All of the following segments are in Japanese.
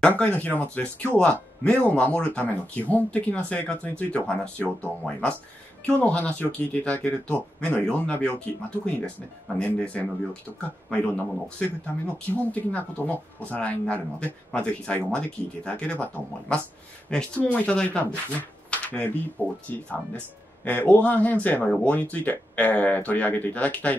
段階の平松です。今日は目を守るための基本的な生活についてお話ししようと思います。今日のお話を聞いていただけると、目のいろんな病気、まあ、特にですね、まあ、年齢性の病気とか、まあ、いろんなものを防ぐための基本的なことのおさらいになるので、まあ、ぜひ最後まで聞いていただければと思います。えー、質問をいただいたんですね。えー、B ポーチさんです。えー、黄斑変性の予防について、えー、取り上げていただきたい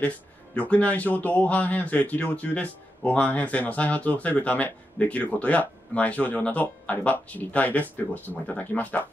です。緑内障と黄斑変性治療中です。黄斑変性の再発を防ぐため、できることや前症状などあれば知りたいですというご質問いただきました。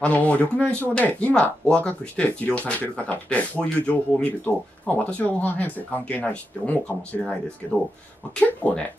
あの、緑内障で今お若くして治療されている方って、こういう情報を見ると、まあ私は黄斑変性関係ないしって思うかもしれないですけど、結構ね、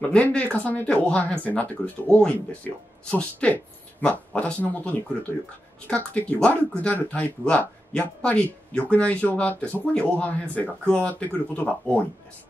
年齢重ねて黄斑変性になってくる人多いんですよ。そして、まあ私の元に来るというか、比較的悪くなるタイプは、やっぱり緑内障があって、そこに黄斑変性が加わってくることが多いんです。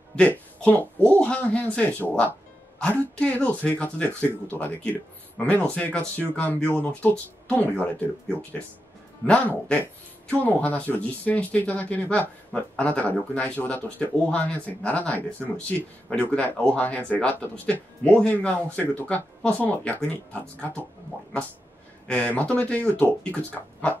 で、この黄斑変性症は、ある程度生活で防ぐことができる。目の生活習慣病の一つとも言われている病気です。なので、今日のお話を実践していただければ、まあ、あなたが緑内障だとして黄斑変性にならないで済むし、まあ、緑内、黄斑変性があったとして毛変がんを防ぐとか、まあ、その役に立つかと思います。えー、まとめて言うと、いくつか。まあ、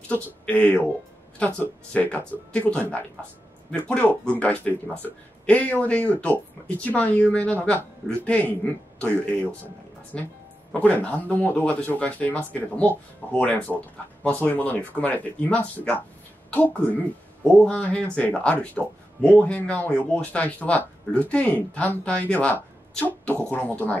一つ栄養、二つ生活っていうことになります。で、これを分解していきます。栄養で言うと、一番有名なのがルテインという栄養素になりますね。これは何度も動画で紹介していますけれども、ほうれん草とか、まあ、そういうものに含まれていますが、特に黄斑変性がある人、毛変がんを予防したい人は、ルテイン単体ではちょっと心もとな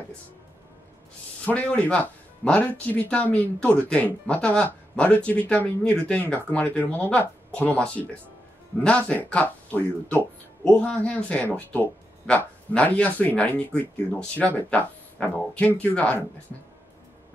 いです。それよりは、マルチビタミンとルテイン、またはマルチビタミンにルテインが含まれているものが好ましいです。なぜかというと、黄斑変性の人がなりやすい、なりにくいっていうのを調べた、あの、研究があるんですね。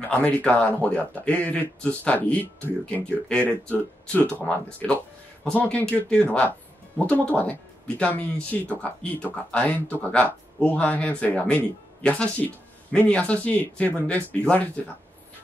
アメリカの方であった A レッツスタディという研究、A レッツ2とかもあるんですけど、その研究っていうのは、もともとはね、ビタミン C とか E とか亜鉛とかが黄斑変性や目に優しいと。目に優しい成分ですって言われてた。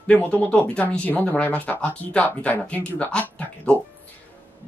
で、もともとビタミン C 飲んでもらいました。あ、効いた。みたいな研究があったけど、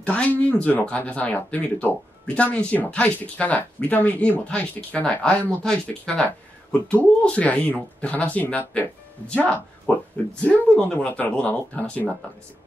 大人数の患者さんやってみると、ビタミン C も大して効かない。ビタミン E も大して効かない。亜鉛も大して効かない。これどうすりゃいいのって話になって、じゃあ、これ全部飲んでもらったらどうなのって話になったんですよ。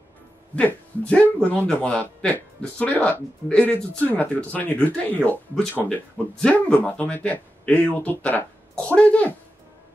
で、全部飲んでもらって、でそれは、A 列2になってくると、それにルテインをぶち込んで、もう全部まとめて栄養を取ったら、これで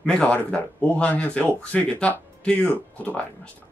目が悪くなる。黄斑変性を防げたっていうことがありました。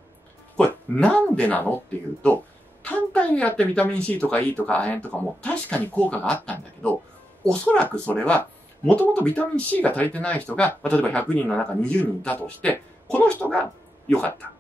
これ、なんでなのっていうと、単体でやってビタミン C とか E とか亜鉛とかも確かに効果があったんだけど、おそらくそれは、もともとビタミン C が足りてない人が、ま、例えば100人の中20人いたとして、この人が良かった。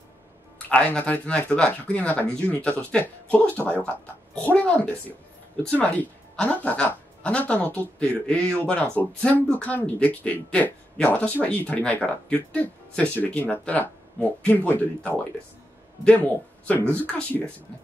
亜鉛が足りてない人が100人の中20人いたとして、この人が良かった。これなんですよ。つまり、あなたが、あなたの取っている栄養バランスを全部管理できていて、いや、私はいい足りないからって言って摂取できるんだったら、もうピンポイントで言った方がいいです。でも、それ難しいですよね。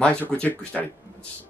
毎食チェックしたり、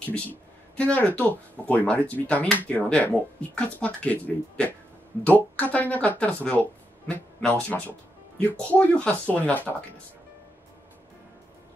厳しい。ってなると、こういうマルチビタミンっていうので、もう一括パッケージでいって、どっか足りなかったらそれをね、直しましょうという、こういう発想になったわけです。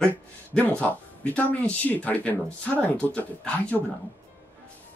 え、でもさ、ビタミン C 足りてんのにさらに取っちゃって大丈夫なの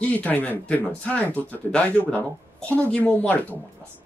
?E 足りてるのにさらに取っちゃって大丈夫なの？この疑問もあると思います。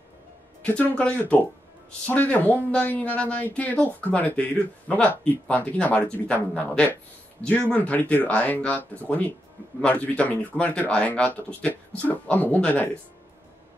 結論から言うと、それで問題にならない程度含まれているのが一般的なマルチビタミンなので、十分足りてる亜鉛があって、そこにマルチビタミンに含まれてる亜鉛があったとして、それはあんま問題ないです。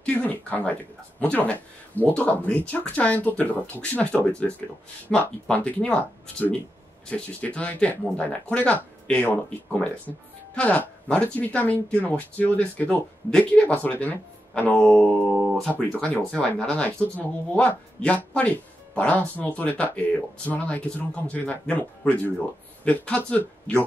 っていうふうに考えてください。もちろんね、元がめちゃくちゃ亜鉛取ってるとか特殊な人は別ですけど、まあ一般的には普通に摂取していただいて問題ない。これが栄養の1個目ですね。ただ、マルチビタミンっていうのも必要ですけど、できればそれでね、あのー、サプリとかにお世話にならない一つの方法は、やっぱりバランスの取れた栄養。つまらない結論かもしれない。でも、これ重要。で、かつ、緑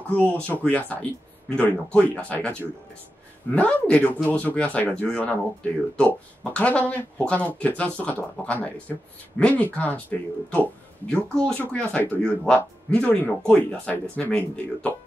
黄色野菜、緑の濃い野菜が重要です。なんで緑黄色野菜が重要なのっていうと、まあ、体のね、他の血圧とかとはわかんないですよ。目に関して言うと、緑黄色野菜というのは、緑の濃い野菜ですね、メインで言うと。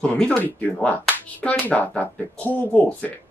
この緑っていうのは、光が当たって光合成、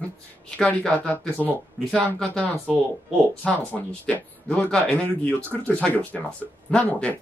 光が当たってその二酸化炭素を酸素にして、それからエネルギーを作るという作業をしてます。なので、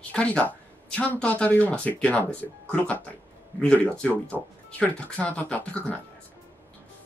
光がちゃんと当たるような設計なんですよ。黒かったり、緑が強いと、光たくさん当たって暖かくなるじゃないですか。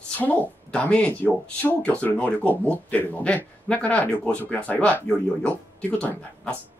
そのダメージを消去する能力を持っているので、だから緑黄色野菜はより良いよっていうことになります。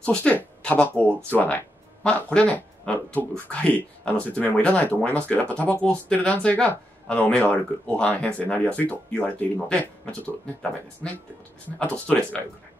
そして、タバコを吸わない。まあ、これね、と深いあの説明もいらないと思いますけど、やっぱタバコを吸ってる男性が、あの、目が悪く、黄斑変性になりやすいと言われているので、まあ、ちょっとね、ダメですねってことですね。あと、ストレスが良くない。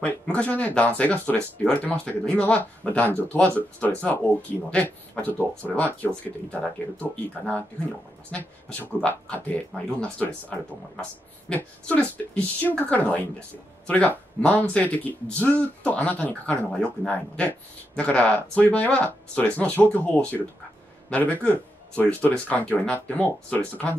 まあ、昔はね、男性がストレスって言われてましたけど、今は男女問わずストレスは大きいので、まあ、ちょっとそれは気をつけていただけるといいかなっていうふうに思いますね。ま職場、家庭、まあ、いろんなストレスあると思います。で、ストレスって一瞬かかるのはいいんですよ。それが慢性的、ずっとあなたにかかるのが良くないので、だからそういう場合はストレスの消去法を知るとか、なるべくそういうストレス環境になってもストレスと感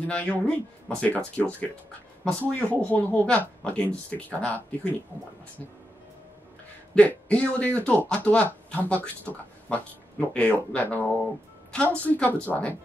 じないように、まあ、生活気をつけるとか、まあ、そういう方法の方が、まあ、現実的かなっていうふうに思いますね。で、栄養で言うと、あとはタンパク質とか、まあ、の栄養。あの炭水化物はね、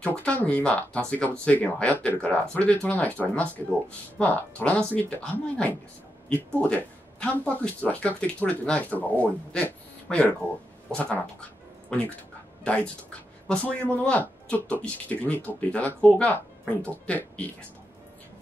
極端に今、炭水化物制限は流行ってるから、それで取らない人はいますけど、まあ、取らなすぎってあんまりないんですよ。一方で、タンパク質は比較的取れてない人が多いので、まあ、いわゆるこう、お魚とか、お肉とか、大豆とか、まあ、そういうものは、ちょっと意識的に取っていただく方が、目にとっていいですと。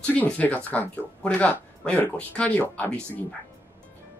次に生活環境。これが、まあ、いわゆるこう、光を浴びすぎない。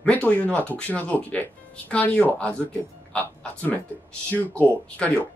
目というのは特殊な臓器で、光を預け、あ、集めて、周光、光を、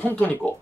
本当にこう、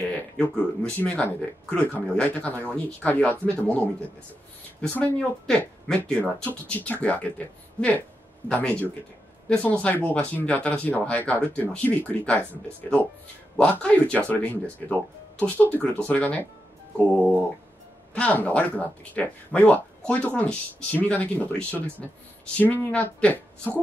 えー、よく虫眼鏡で黒い紙を焼いたかのように光を集めて物を見てるんです。で、それによって目っていうのはちょっとちっちゃく焼けて、で、ダメージ受けて、で、その細胞が死んで新しいのが生え変わるっていうのを日々繰り返すんですけど、若いうちはそれでいいんですけど、年取ってくるとそれがね、こう、ターンが悪くなってきて、まあ、要は、こういうところにシミができるのと一緒ですね。シミになって、そこ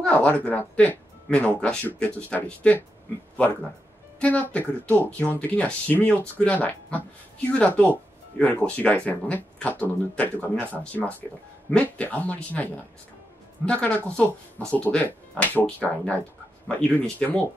が悪くなって、目の奥が出血したりして、うん悪くなる。ってなってくると、基本的にはシミを作らない。まあ、皮膚だと、いわゆるこう紫外線のね、カットの塗ったりとか皆さんしますけど、目ってあんまりしないじゃないですか。だからこそ、まあ、外で長期間いないとか、まあ、いるにしても、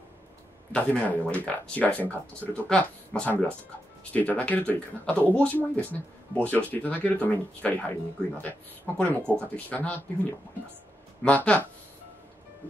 伊達メガネでもいいから紫外線カットするとか、まあ、サングラスとかしていただけるといいかな。あと、お帽子もいいですね。帽子をしていただけると目に光入りにくいので、まあ、これも効果的かなっていうふうに思います。また、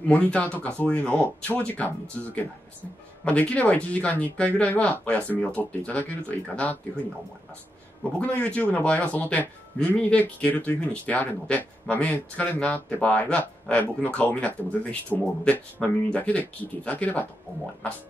モニターとかそういうのを長時間見続けないですね。まあ、できれば1時間に1回ぐらいはお休みを取っていただけるといいかなっていうふうに思います。僕の YouTube の場合はその点、耳で聞けるというふうにしてあるので、まあ、目疲れるなって場合は、え僕の顔を見なくても全然いいと思うので、まあ、耳だけで聞いていただければと思います。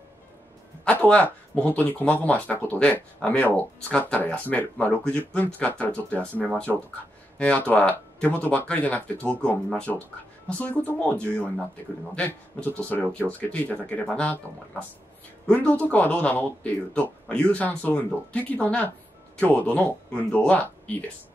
あとは、もう本当に細々したことで、目を使ったら休める。まあ、60分使ったらちょっと休めましょうとか、えー、あとは手元ばっかりじゃなくて遠くを見ましょうとか、ま、そういうことも重要になってくるので、ちょっとそれを気をつけていただければなと思います。運動とかはどうなのっていうと、ま、有酸素運動、適度な強度の運動はいいです。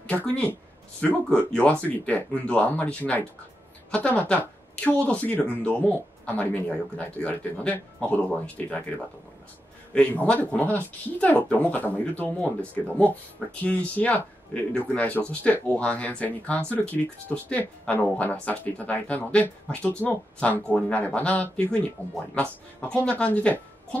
逆に、すごく弱すぎて運動はあんまりしないとか、はたまた強度すぎる運動もあまり目には良くないと言われているので、まあ、ほどほどにしていただければと思います。え、今までこの話聞いたよって思う方もいると思うんですけども、禁止や緑内障、そして黄斑変性に関する切り口として、あの、お話しさせていただいたので、まあ、一つの参考になればなっていうふうに思います。まあ、こんな感じで、こ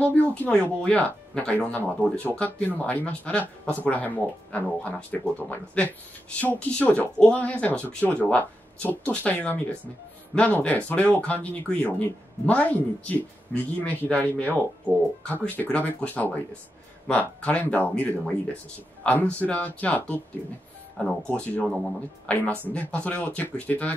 の病気の予防や、なんかいろんなのはどうでしょうかっていうのもありましたら、まあ、そこら辺も、あの、お話していこうと思います。で、初期症状、黄斑変性の初期症状は、ちょっとした歪みですね。なので、それを感じにくいように、毎日、右目、左目を、こう、隠して比べっこした方がいいです。まあ、カレンダーを見るでもいいですし、アムスラーチャートっていうね、あの、格子状のものね、ありますんで、まあ、それをチェックしていただ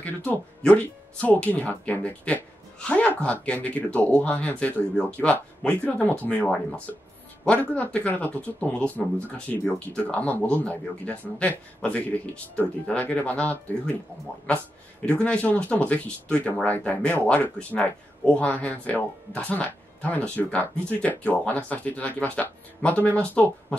けると、より早期に発見できて、早く発見できると、黄斑変性という病気は、もういくらでも止めようあります。悪くなってからだとちょっと戻すの難しい病気というか、あんま戻んない病気ですので、まあ、ぜひぜひ知っておいていただければな、というふうに思います。緑内障の人もぜひ知っておいてもらいたい、目を悪くしない、黄斑変性を出さない、ための習慣について今日はお話しさせていただきました。まとめますと、まあ、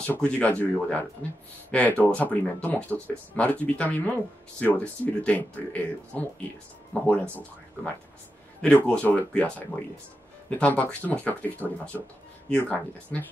食事が重要であるとね。えっ、ー、と、サプリメントも一つです。マルチビタミンも必要ですし、ルテインという栄養素もいいですと。まあ、ほうれん草とかに含まれています。で、緑黄色野菜もいいですと。で、タンパク質も比較的取りましょうという感じですね。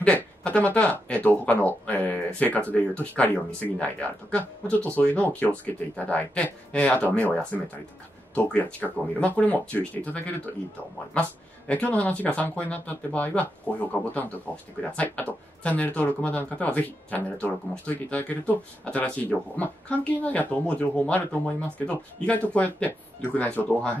で、はたまた、えっ、ー、と、他の、えー、生活で言うと光を見すぎないであるとか、ちょっとそういうのを気をつけていただいて、えー、あとは目を休めたりとか、遠くや近くを見る。まあ、これも注意していただけるといいと思います。え今日の話が参考になったって場合は、高評価ボタンとかを押してください。あと、チャンネル登録まだの方はぜひ、チャンネル登録もしといていただけると、新しい情報、まあ、関係ないやと思う情報もあると思いますけど、意外とこうやって、緑内障と黄斑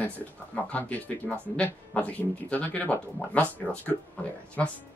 変性とか、まあ、関係してきますんで、まあ、ぜひ見ていただければと思います。よろしくお願いします。